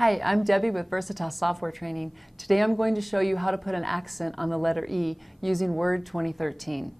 Hi, I'm Debbie with Versatile Software Training. Today I'm going to show you how to put an accent on the letter E using Word 2013.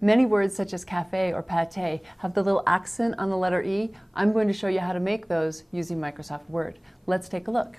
Many words such as cafe or pate have the little accent on the letter E. I'm going to show you how to make those using Microsoft Word. Let's take a look.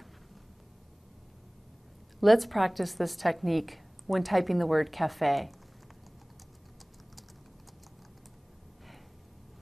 Let's practice this technique when typing the word cafe.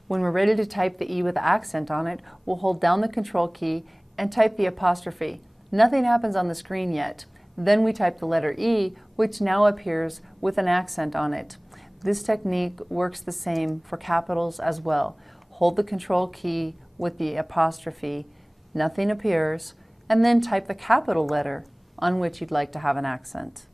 When we're ready to type the E with the accent on it, we'll hold down the control key and type the apostrophe. Nothing happens on the screen yet. Then we type the letter E, which now appears with an accent on it. This technique works the same for capitals as well. Hold the control key with the apostrophe, nothing appears, and then type the capital letter on which you'd like to have an accent.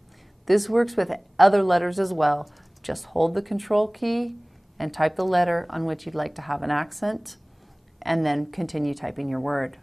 This works with other letters as well. Just hold the control key and type the letter on which you'd like to have an accent, and then continue typing your word.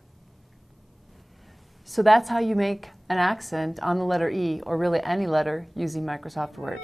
So that's how you make an accent on the letter E, or really any letter, using Microsoft Word.